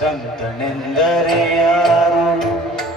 ಸಂತನೆಂದರೆ ಯಾರು?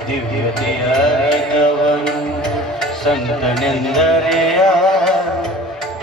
ದಿವ್ಯತೆಯ ಅರಿತವರು ಸಂತನೆಂದರೆ ಯಾರು?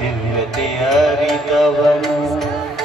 ದಿವ್ಯತೆಯ ಅರಿತವರು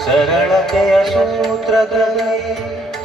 ಸರಳತೆಯ ಸೂತ್ರದಲ್ಲಿ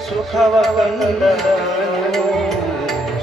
ಸುಖವ ಕಂದನು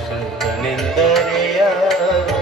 ಸಂತನೆಂದರೆ ಯಾರು?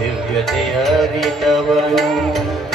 ದಿವ್ಯತೆಯ ಅರಿತವರು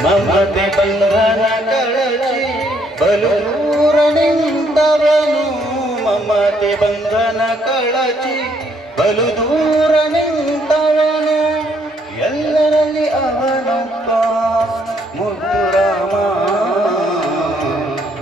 ಮಮತೆ ಬಂಧನ ಕಳಚಿ ಬಲು ಮಮತೆ ಬಂಧನ ಕಳಚಿ ಬಲು ದೂರ ನಿಂತವನು. ಎಲ್ಲರಲ್ಲಿ ಅವನಪ್ಪ ಮುದ್ದು ರಾಮ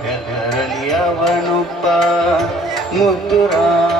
ಎಲ್ಲರಲ್ಲಿ ಅವನೊಬ್ಬ ಮುದ್ದು ರಾಮ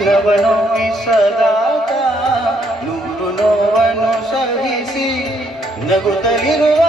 ಮನವನೋಯಿಸದಾತ ನೂರು ನೋವನ್ನು ಸಹಿಸಿ ನಗುತ್ತಲಿರುವ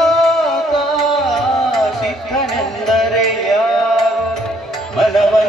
ಸಿದ್ಧನೆಂದರೆ ಯಾರು? ಮನವನೋಯಿಸದಾತ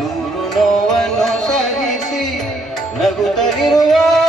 ನೂರು ನೋವನ್ನು ಸಹಿಸಿ ನಗುತ್ತಲಿರುವಾತ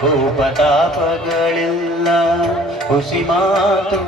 ಕೋಪತಾಪಗಳಿಲ್ಲ ಹುಸಿ ಮಾತು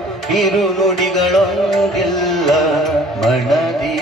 ನುಡಿಗಳೊಂದಿಲ್ಲ ಮನದಿ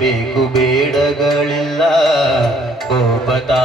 ಬೇಕು ಬೇಡಗಳಿಲ್ಲ, ಕೋಪತಾಪಗಳಿಲ್ಲ,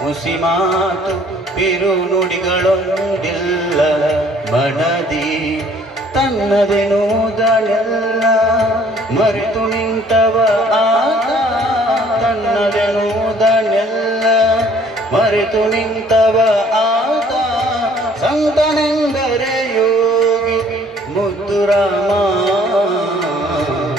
ಹುಸಿ ಮಾತು ನುಡಿಗಳೊಂದಿಲ್ಲ ಮನದಿ ತನ್ನದೆನುವುದಳೆಲ್ಲ ಮರೆತು ನಿಂತವ ಆತ ತನ್ನದೆನುವುದನೆಲ್ಲ ಮರೆತು ನಿಂತವ ಆತ ಸಂತನೆಂದರೆ ಯೋಗಿ ಮುದ್ದು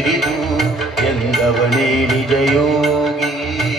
ನೀ ಹಿರಿದು ಎಂದವನೇ ನಿಜ ಯೋಗಿ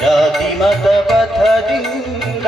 ಜಾತಿ, ಮತ, ಪಥದಿಂದ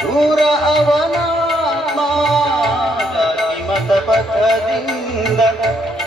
ದೂರ ಅವನಾತ್ಮ. ಜಾತಿ, ಮತ, ಪಥದಿಂದ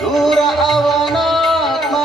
ದೂರ ಅವನಾತ್ಮ.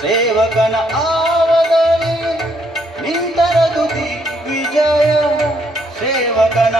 ಸೇವಕನ ಆವದಲ್ಲಿ ನಿಂತರದು ದಿಗ್ವಿಜಯ. ಸೇವಕನ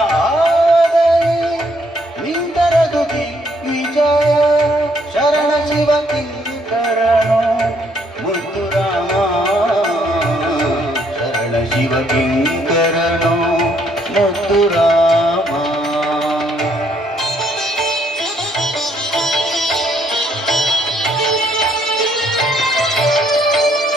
Bhagavad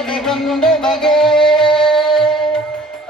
ಜಗದಲ್ಲಿ ಒಂದು ಬಗೆ.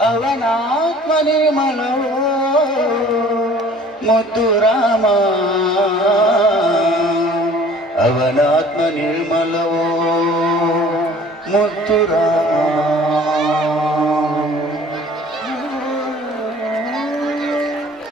ಅವನಾತ್ಮ ನಿರ್ಮಲವು ಮತ್ತು ರಾಮ. ಅವನಾತ್ಮ ನಿರ್ಮಲವೋ. ಮುತ್ತು ರಾಮ.